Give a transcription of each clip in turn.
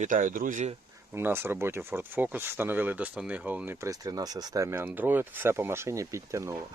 Вітаю, друзі! У нас в роботі Ford Focus. Встановили доставний головний пристрій на системі Android. Все по машині підтягнуло.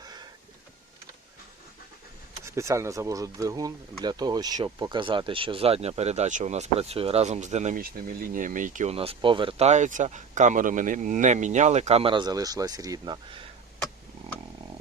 Спеціально завожу двигун для того, щоб показати, що задня передача у нас працює разом з динамічними лініями, які у нас повертаються. Камеру ми не- міняли, камера залишилась рідна.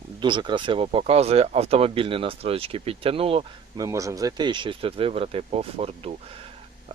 Дуже красиво показує. Автомобільні настроєчки підтягнуло. Ми можемо зайти і щось тут вибрати по Форду.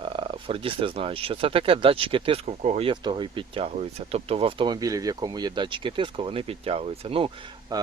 Е, Фордісти знають, що це таке. Датчики тиску, в кого є, в того і підтягуються. Тобто в автомобілі, в якому є датчики тиску, вони підтягуються. Ну, е,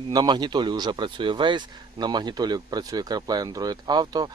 на магнітолі вже працює Waze, на магнітолі працює CarPlay Android Auto,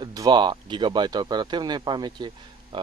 2 ГБ оперативної пам'яті, е,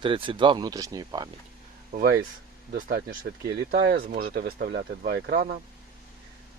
32 внутрішньої пам'яті. Waze достатньо швидкий літає, зможете виставляти два екрана.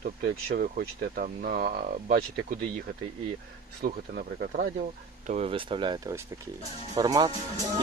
Тобто, якщо ви хочете там на бачити, куди їхати і слухати, наприклад, радіо, то ви виставляєте ось такий формат.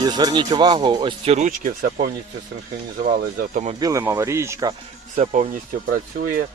І зверніть увагу, ось ці ручки все повністю синхронізували з автомобілем, аварійка, все повністю працює.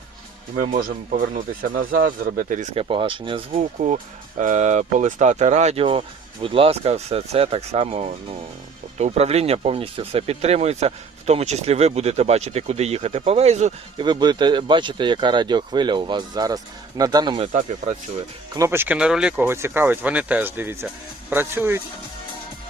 Ми можемо повернутися назад, зробити різке погашення звуку, е, полистати радіо. Будь ласка, все це так само. Ну, тобто управління повністю все підтримується. В тому числі ви будете бачити, куди їхати по вейзу, і ви будете бачити, яка радіохвиля у вас зараз на даному етапі працює. Кнопочки на рулі, кого цікавить, вони теж дивіться, працюють.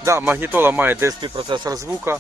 Да, магнітола має DSP процесор звука.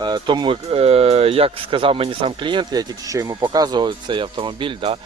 Е, Тому, е, як сказав мені сам клієнт, я тільки що йому показував цей автомобіль. Да,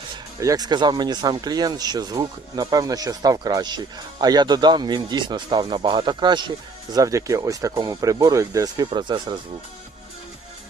як сказав мені сам клієнт, що звук напевно що став кращий. А я додам, він дійсно став набагато кращий завдяки ось такому прибору, як DSP процесор звук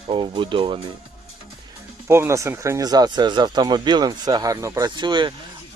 вбудований. Повна синхронізація з автомобілем, все гарно працює.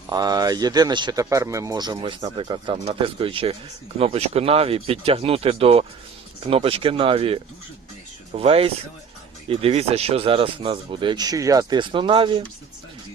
А єдине, що тепер ми можемо, наприклад, там, натискуючи кнопочку Navi, підтягнути до кнопочки Navi Waze і дивіться, що зараз в нас буде. Якщо я тисну Navi,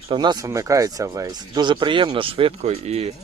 то в нас вмикається Waze. Дуже приємно, швидко і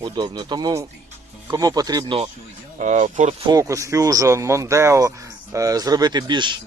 удобно. Тому кому потрібно е, Ford Focus, Fusion, Mondeo е, зробити більш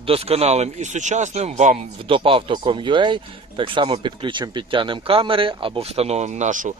досконалим і сучасним, вам в dopauto.com.ua так само підключимо підтягнемо камери або встановимо нашу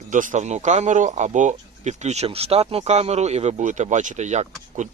доставну камеру, або підключимо штатну камеру, і ви будете бачити, як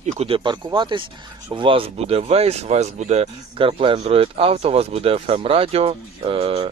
і куди паркуватись. У вас буде Waze, у вас буде CarPlay Android Auto, у вас буде FM радіо, е,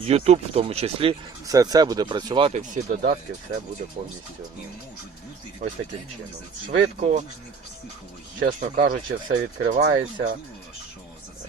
YouTube в тому числі. Все це буде працювати, всі додатки, все буде повністю. Ось таким чином. Швидко, чесно кажучи, все відкривається.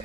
Е,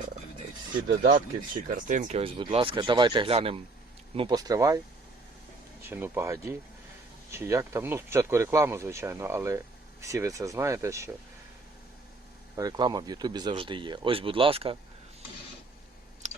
Всі додатки, всі картинки, ось, будь ласка, давайте глянемо. Ну, постривай, чи ну погоді, чи як там. Ну, спочатку рекламу, звичайно, але всі ви це знаєте, що реклама в Ютубі завжди є. Ось, будь ласка.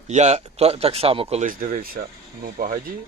Я так само колись дивився Ну погоді.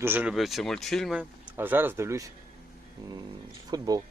Дуже любив ці мультфільми, а зараз дивлюсь футбол.